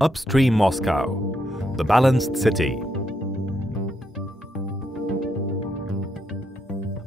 Upstream Moscow, the balanced city.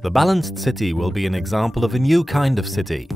The balanced city will be an example of a new kind of city.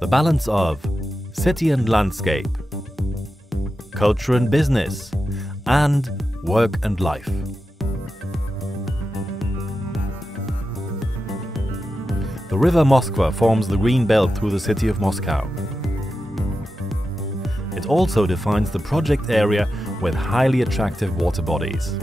The balance of city and landscape, culture and business, and work and life. The river Moskva forms the green belt through the city of Moscow. Also defines the project area with highly attractive water bodies.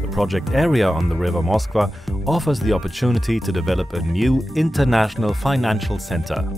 The project area on the river Moskva offers the opportunity to develop a new international financial center,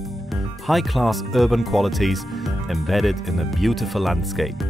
high-class urban qualities embedded in a beautiful landscape.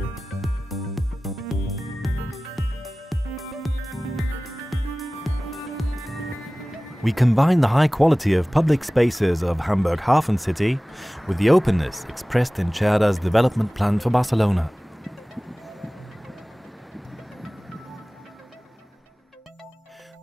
We combine the high quality of public spaces of Hamburg Hafen City with the openness expressed in Cerda's development plan for Barcelona.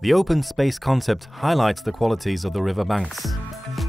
The open space concept highlights the qualities of the river banks.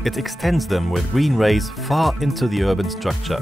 It extends them with green rays far into the urban structure.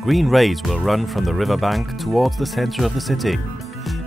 Green rays will run from the riverbank towards the center of the city.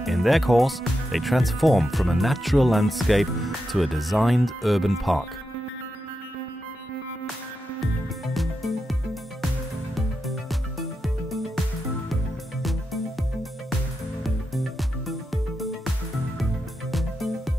In their course, they transform from a natural landscape to a designed urban park.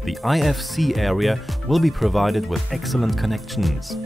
The IFC area will be provided with excellent connections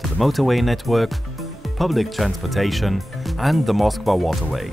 to the motorway network, public transportation and the Moskva waterway.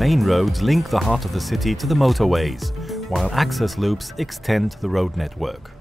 Main roads link the heart of the city to the motorways, while access loops extend the road network.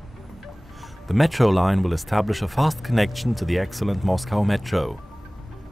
The metro line will establish a fast connection to the excellent Moscow Metro.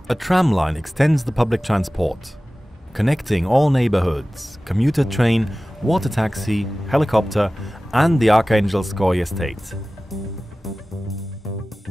A tram line extends the public transport, connecting all neighborhoods, commuter train, water taxi, helicopter and the Arkhangelskoye estate.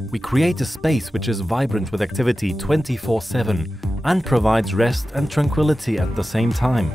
We create a space which is vibrant with activity 24-7 and provides rest and tranquility at the same time.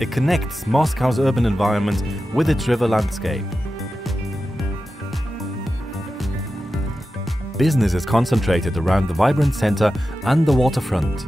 It connects Moscow's urban environment with its river landscape. Business is concentrated around the vibrant center and the waterfront,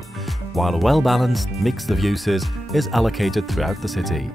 while a well-balanced mix of uses is allocated throughout the city.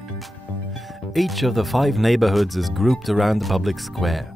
Each of the five neighborhoods is grouped around the public square,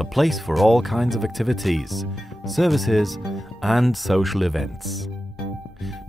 a place for all kinds of activities, services and social events.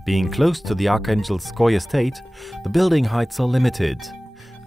Being close to the Arkhangelskoye estate, the building heights are limited.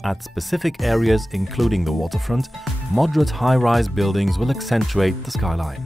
At specific areas including the waterfront, moderate high-rise buildings will accentuate the skyline.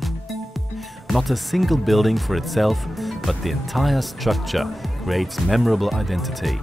Not a single building for itself, but the entire structure creates memorable identity.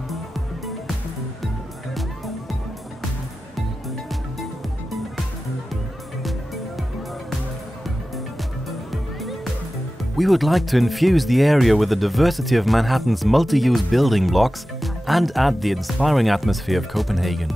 We would like to infuse the area with the diversity of Manhattan's multi-use building blocks and add the inspiring atmosphere of Copenhagen.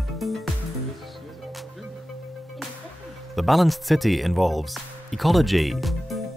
The balanced city involves ecology,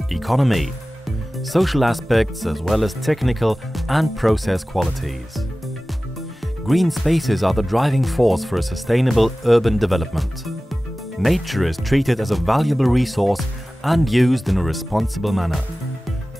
economy, social aspects as well as technical and process qualities. Green spaces are the driving force for a sustainable urban development. Nature is treated as a valuable resource and used in a responsible manner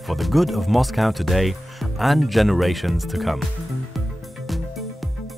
for the good of Moscow today and generations to come.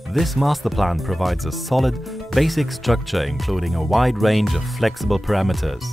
This master plan provides a solid, basic structure including a wide range of flexible parameters.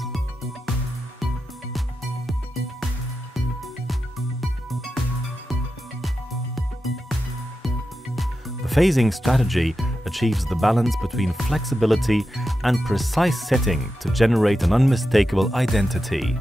The phasing strategy achieves the balance between flexibility and precise setting to generate an unmistakable identity.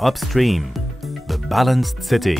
Upstream, the balanced city.